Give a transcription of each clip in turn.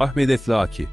Ahmet Eflaki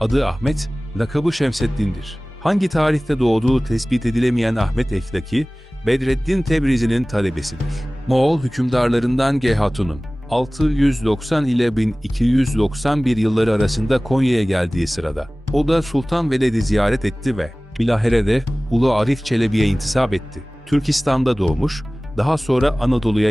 Adı Ahmet, lakabı Şemseddin'dir. Hangi tarihte doğduğu tespit edilemeyen Ahmet Eflaki, Bedreddin Tebrizi'nin talebesidir. Moğol hükümdarlarından Gehatun'un 690 ile 1291 yılları arasında Konya'ya geldiği sırada, o da Sultan Veled'i ziyaret etti ve Bilahere'de Ulu Arif Çelebi'ye intisap etti. Türkistan'da doğmuş, daha sonra Anadolu'ya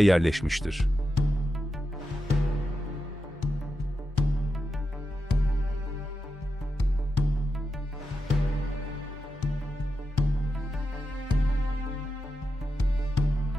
yerleşmiştir.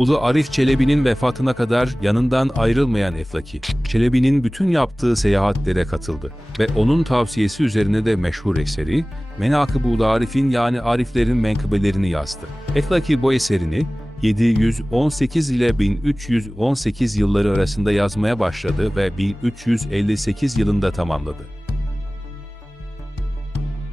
Ulu Arif Çelebi'nin vefatına kadar yanından ayrılmayan Eflaki, Çelebi'nin bütün yaptığı seyahatlere katıldı ve onun tavsiyesi üzerine de meşhur eseri, Menakıb Ulu Arif'in yani Ariflerin menkıbelerini yazdı. Eflaki bu eserini 718 ile 1318 yılları arasında yazmaya başladı ve 1358 yılında tamamladı.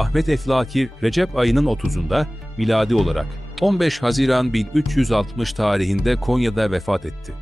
Ahmet Eflaki Recep ayının 30'unda miladi olarak 15 Haziran 1360 tarihinde Konya'da vefat etti.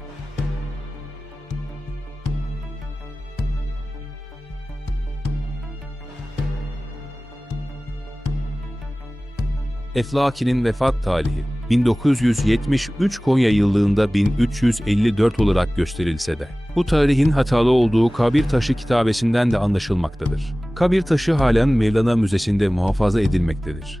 Eflaki'nin vefat tarihi 1973 Konya yıllığında 1354 olarak gösterilse de bu tarihin hatalı olduğu Kabir Taşı kitabesinden de anlaşılmaktadır. Kabir Taşı halen Mevlana Müzesi'nde muhafaza edilmektedir.